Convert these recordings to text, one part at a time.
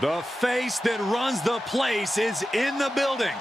The face that runs the place is in the building.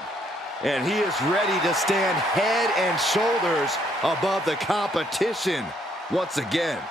And he is ready to stand head and shoulders above the competition once again.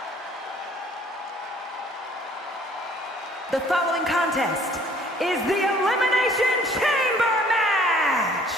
The following contest is the Elimination Chamber match.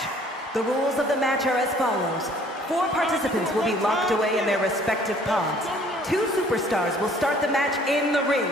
The rules of the match are as follows. Four participants will be locked away in their respective pods. Two superstars will start the match in the ring.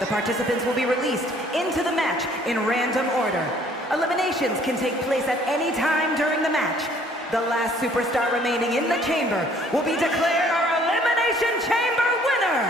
The participants will be released into the match in random order. Eliminations can take place at any time during the match. The last superstar remaining in the chamber will be declared our Elimination Chamber winner.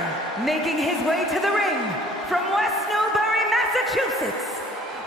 Making his way to the ring from West Newbury, Massachusetts,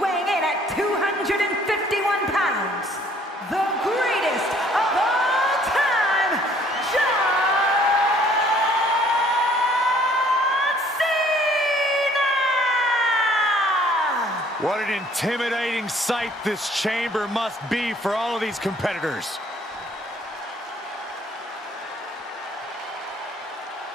weighing in at 251 pounds, the greatest of all time, John Cena! What an intimidating sight this chamber must be for all of these competitors.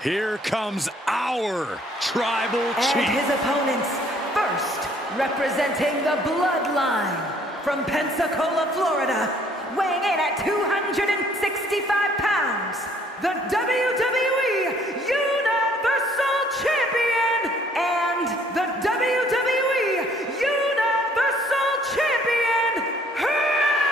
Here comes our tribal And chief. his opponents, first, representing the Bloodline from Pensacola, Florida, weighing in at 265 pounds, the WWE Universal Champion and the WWE Universal Champion, Roman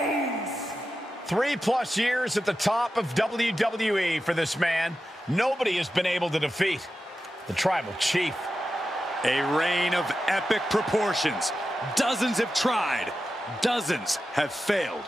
Reigns! Three plus years at the top of WWE for this man. Nobody has been able to defeat the Tribal Chief. A reign of epic proportions. Dozens have tried, dozens have failed.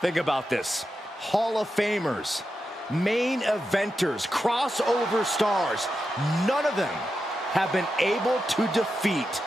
Think about this. Hall of Famers, main eventers, crossover stars, none of them have been able to defeat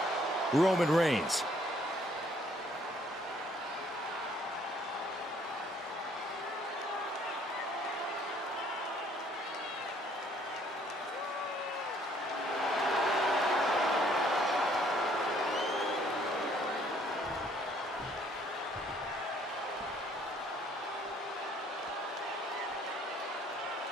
Roman Reigns.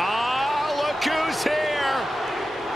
Ah, look who's here!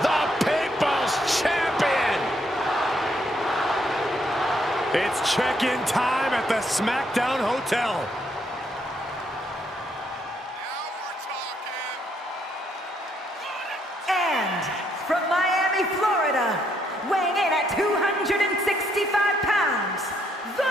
The People's Champion! It's check-in time at the SmackDown Hotel. And from Miami, Florida, weighing in at 265 pounds, The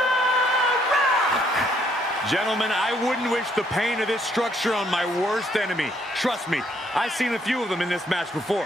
Rock! Gentlemen, I wouldn't wish the pain of this structure on my worst enemy. Trust me, I've seen a few of them in this match before.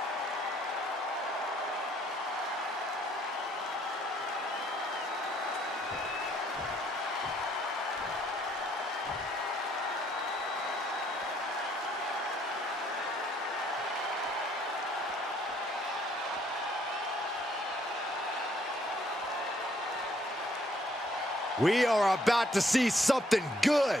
We are about to see something good.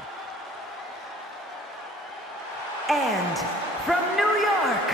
And from New York,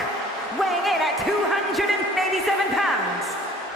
weighing in at 287 pounds.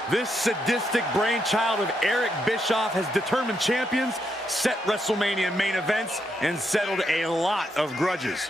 This sadistic brainchild of Eric Bischoff has determined champions, set WrestleMania main events, and settled a lot of grudges.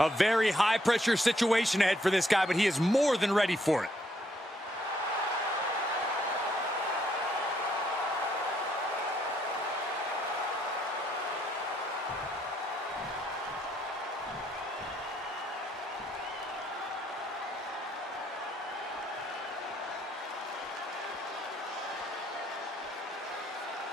A very high-pressure situation ahead for this guy, but he is more than ready for it.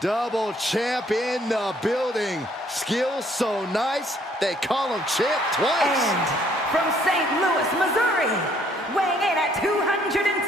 Double champ in the building. Skills so nice, they call him champ twice. And from St. Louis, Missouri, weighing in at 275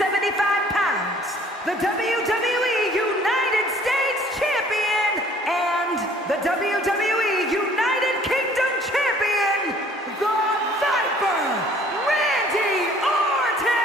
pounds, the WWE United States Champion and the WWE United Kingdom Champion, the Viper, Randy Orton!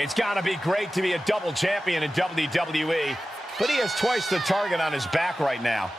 It's got to be great to be a double champion in WWE. But he has twice the target on his back right now.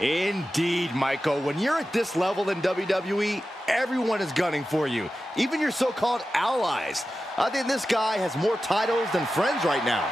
Indeed, Michael. When you're at this level in WWE, everyone is gunning for you, even your so-called allies. I think this guy has more titles than friends right now.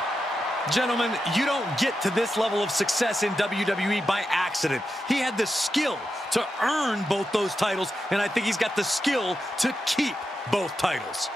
Gentlemen, you don't get to this level of success in WWE by accident. He had the skill to earn both those titles, and I think he's got the skill to keep both titles.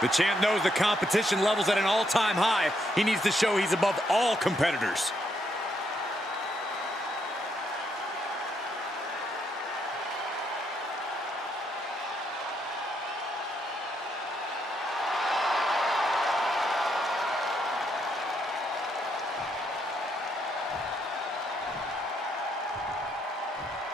The champ knows the competition level's at an all-time high. He needs to show he's above all competitors.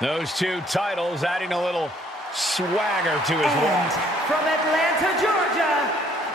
Those two titles adding a little swagger to his And walk. from Atlanta, Georgia,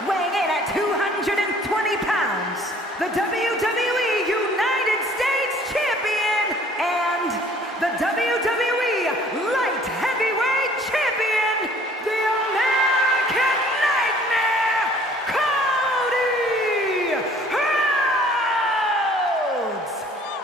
weighing in at 220 pounds, the WWE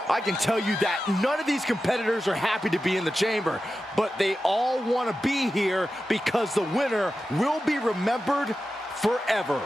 I can tell you that none of these competitors are happy to be in the chamber, but they all want to be here because the winner will be remembered forever.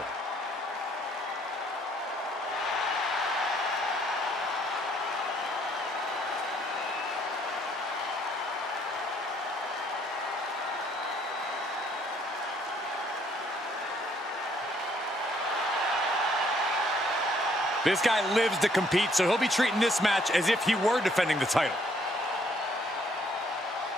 This guy lives to compete, so he'll be treating this match as if he were defending the title.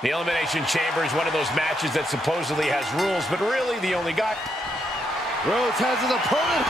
The Elimination Chamber is one of those matches that supposedly has rules, but really the only guy. Rhodes has his opponent.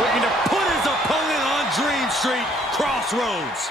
Looking to put his opponent on Dream Street, Cross Rhodes.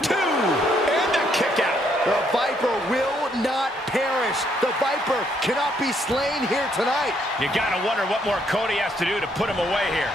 Two! And a kick out. The Viper will not perish. The Viper cannot be slain here tonight. You gotta wonder what more Cody has to do to put him away here.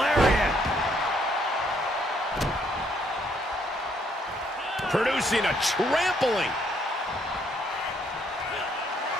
Lariat. Producing a trampling.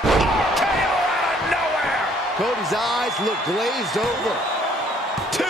RKO out of nowhere. Cody's eyes look glazed over. Two.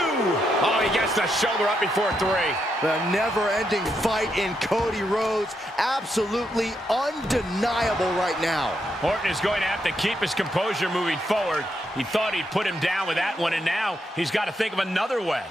Oh, he gets the shoulder up before three. The never-ending fight in Cody Rhodes, absolutely undeniable right now. Orton is going to have to keep his composure moving forward. He thought he'd put him down with that one, and now he's got to think of another way.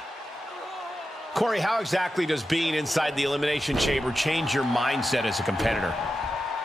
Corey, how exactly does being inside the Elimination Chamber change your mindset as a competitor?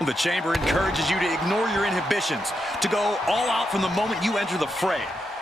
The chamber encourages you to ignore your inhibitions, to go all out from the moment you enter the fray.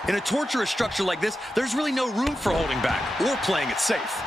In a torturous structure like this, there's really no room for holding back or playing it safe.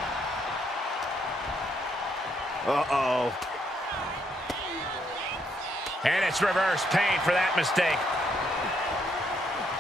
Uh-oh. And it's reverse pain for that mistake.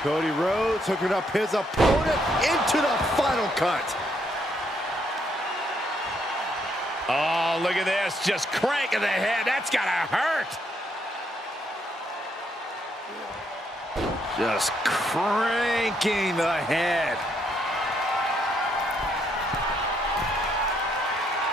Cody Rhodes hooking up his opponent into the final cut. Oh, look at this. Just cranking the head. That's got to hurt. Just cranking the head.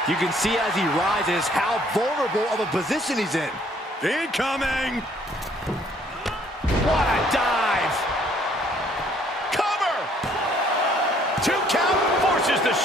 You can see as he rises how vulnerable of a position he's in. Incoming!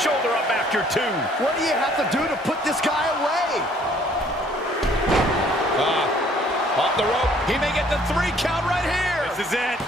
Shoulder up after two. What do you have to do to put this guy away? Uh, off the rope. He may get the three count right here. This is it.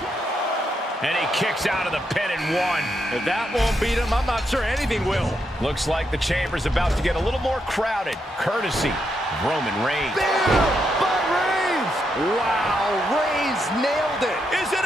And he kicks out of the pin and one. If that won't beat him, I'm not sure anything will. Looks like the chamber's about to get a little more crowded, courtesy of Roman Reigns. Bam! By Reigns! Wow, Reigns nailed it. Is it enough? The cover!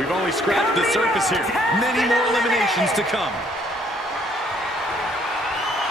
We've only scratched the surface here. Many more eliminations to come.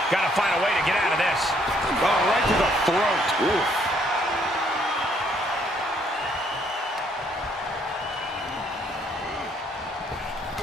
Got to find a way to get out of this. Oh, right to the throat. Oof.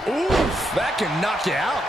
Oof, that can knock you out.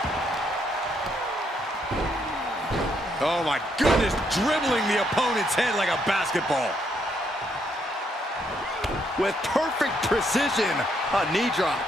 Oh, my goodness. Dribbling the opponent's head like a basketball. With perfect precision, a knee drop.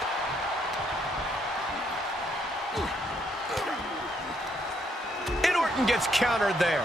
And Orton gets countered there.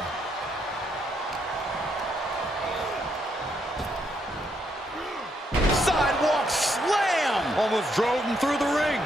Sidewalk slam! Almost drove him through the ring.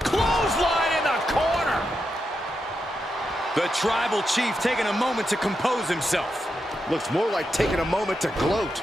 Clothesline in the corner. The tribal chief taking a moment to compose himself. Looks more like taking a moment to gloat.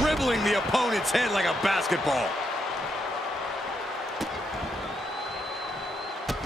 Dribbling the opponent's head like a basketball.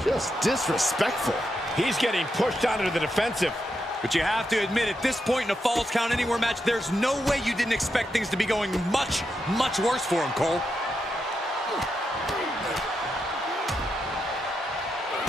Just disrespectful. He's getting pushed onto the defensive. But you have to admit, at this point in a Falls Count Anywhere match, there's no way you didn't expect things to be going much, much worse for him, Cole.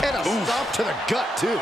And a stop to the gut, too.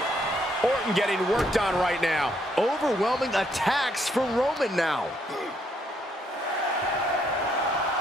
Orton getting worked on right now. Overwhelming attacks from Roman now.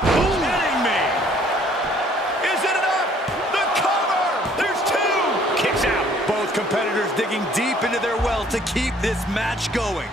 Kidding me! Is it enough? The cover! There's two! Kicks out. Both competitors digging deep into their well to keep this match going.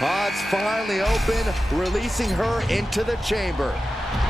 Odds finally open, releasing her into the chamber.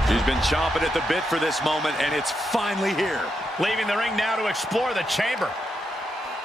She's been chomping at the bit for this moment, and it's finally here. Leaving the ring now to explore the chamber.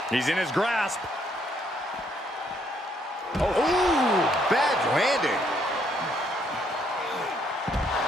He's in his grasp. Oh, ooh, bad landing.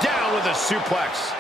Down with a suplex.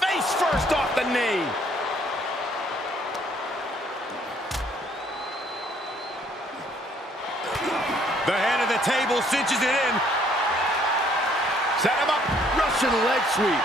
Face first off the knee. The head of the table cinches it in. Set him up. Russian leg sweep.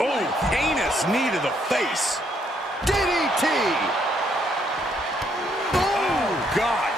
Oh, heinous knee to the face. DDT. Oh, God.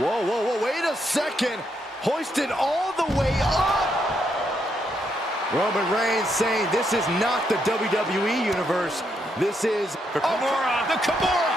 Whoa, whoa, whoa, wait a second. Hoisted all the way. Roman Reigns saying this is not the WWE Universe. This is The oh, Kimura. The Kimura.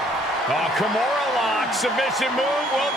Oh, Kimura lock. Submission move. Well,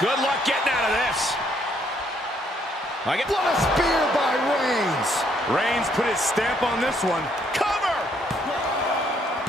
good luck getting out of this. I get what a spear by Reigns. Reigns put his stamp on this one. cover.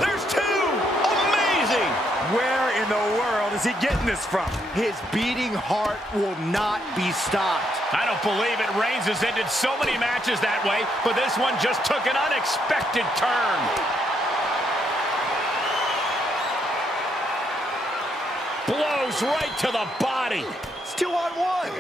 There's two. Amazing. Where in the world is he getting this from? His beating heart will not be stopped. I don't believe it. Reigns has ended so many matches that way, but this one just took an unexpected turn. Blows right to the body. It's two on one.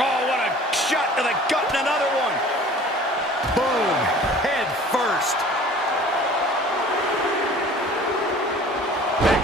Oh, what a shot to the gut and another one. Boom. Head first.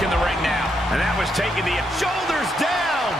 Back in the ring now. And that was taking the shoulders down.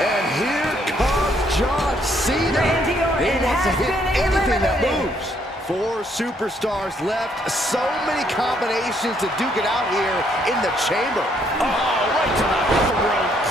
And here comes John Cena. Randy Orton he wants to hit been anything that moves. Four superstars left. So many combinations to duke it out here in the chamber. Oh, right to the throat.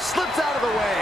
Slips out of the way.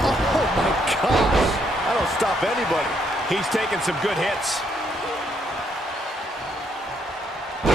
Oh my gosh. I don't stop anybody. He's taking some good hits.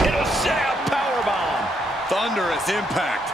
It'll set out powerbomb. Thunderous impact.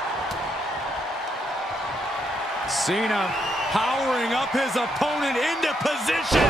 Cena powering up his opponent into position.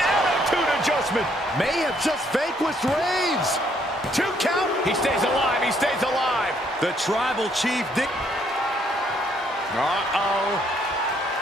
Attitude adjustment. May have just vanquished Reigns. Two count. He stays alive. He stays alive. The tribal chief Dick. Uh-oh.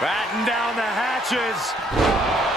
Batten down the hatches.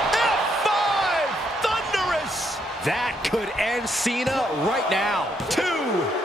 F5. Thunderous. That could end Cena right now. Two.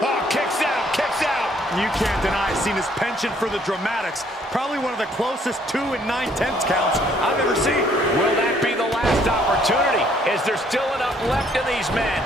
Oh, kicks out. Kicks out. You can't deny Cena's penchant for the dramatics. Probably one of the closest two and nine tenths counts I've ever seen. Will that be the last opportunity? Is there still enough left in these men?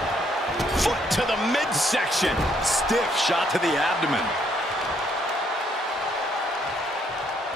Foot to the midsection. Stiff shot to the abdomen.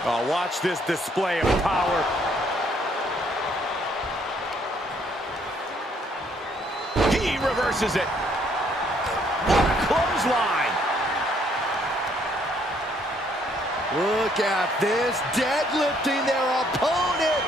Oh, watch this display of power. He reverses it. What a clothesline. Look at this, deadlifting their opponent.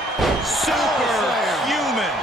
Superhuman.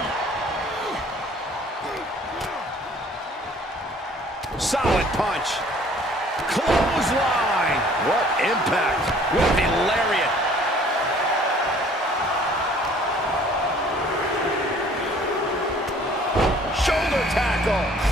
Solid punch. Clothesline. What impact. With the lariat.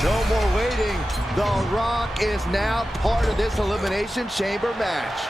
No more waiting. The Rock is now part of this Elimination Chamber match.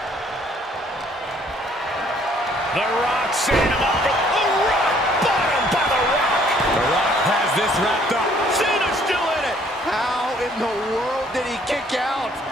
The Rock setting him up for the Rock. Bottom by the Rock. The Rock has this wrapped up. Cena's still in it. How in the world did he kick out?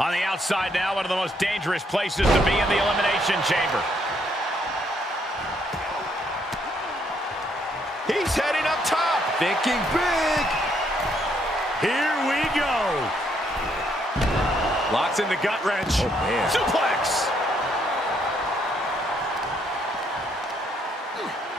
On the outside now, one of the most dangerous places to be in the Elimination Chamber. He's heading up top. Thinking big. Here we go. Locks in the gut wrench. Oh, Man. Suplex.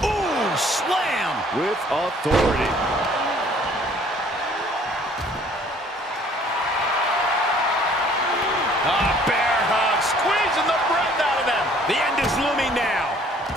Ooh, slam. With authority.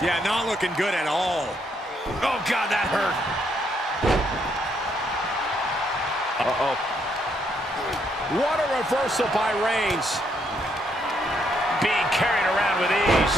Yeah, not looking good at all. Oh, God, that hurt. Uh-oh. What a reversal by Reigns. Being carried around with ease.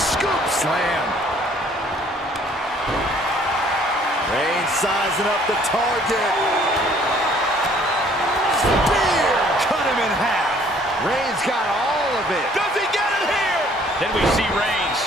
Scoop slam. Reigns sizing up the target. Spear. Cut him in half. Reigns got all of it. Does he get it here? Then we see Reigns.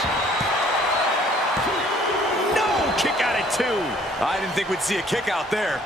No, kick out at two. I didn't think we'd see a kick out there.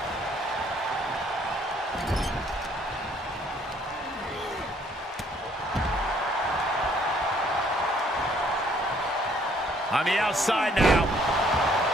On the outside now.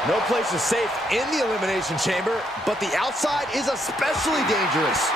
No place is safe in the Elimination Chamber, but the outside is especially dangerous.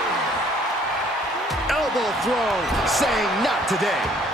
Elbow thrown, saying not today.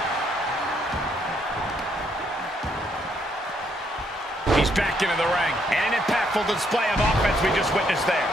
He's back into the ring. And an impactful display of offense we just witnessed there.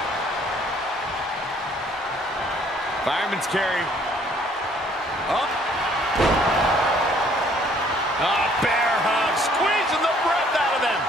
Fireman's carry. Up. A bear hug, squeezing the breath out of them.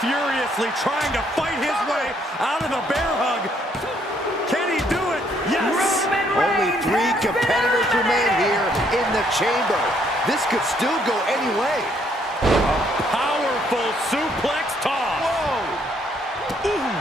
Furiously trying to fight his way out of the bear hug. Can he do it? Yes. Roman Only three competitors remain here in the chamber. This could still go any way. Powerful suplex toss. Whoa! Ooh.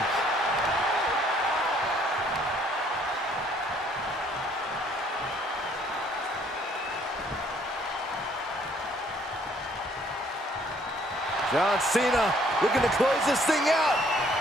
John Cena looking to close this thing out.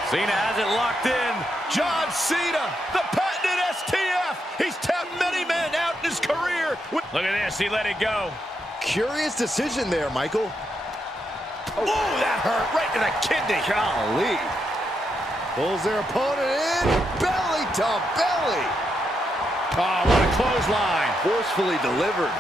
Cena has it locked in. John Cena, the patented STF. He's tapped many men out in his career. Look at this, he let it go. Curious decision there, Michael. Oh, Ooh, that hurt right in the kidney. Golly. Pulls their opponent in. Belly to belly. Oh, what a clothesline. Forcefully delivered.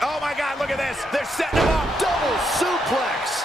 Oh, my God, look at this. They're setting him up. Double suplex.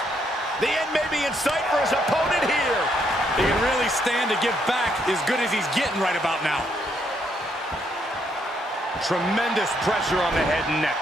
The end may be in sight for his opponent here. He can really stand to give back as good as he's getting right about now. Tremendous pressure on the head and neck.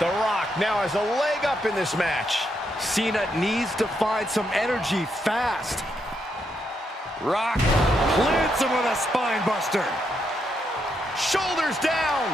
The Rock now has a leg up in this match. Cena needs to find some energy fast. Rock plants him with a spine buster. Shoulders down.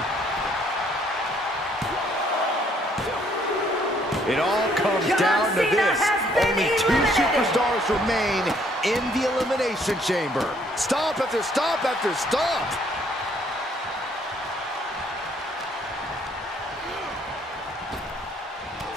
It all comes John down to this. Only two eliminated. superstars remain in the Elimination Chamber. Stop after stop after stop.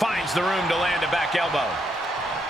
Finds the room to land a back elbow.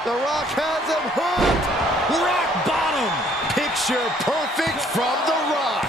The Rock has him hooked. Rock bottom. Picture perfect from The Rock.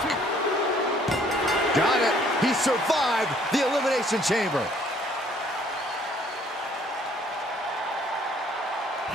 Got it. He survived the Elimination Chamber.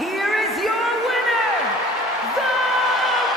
Here is your winner, The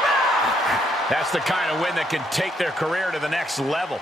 Rock! That's the kind of win that can take their career to the next level.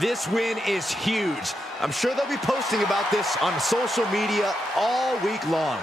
This win is huge. I'm sure they'll be posting about this on social media all week long.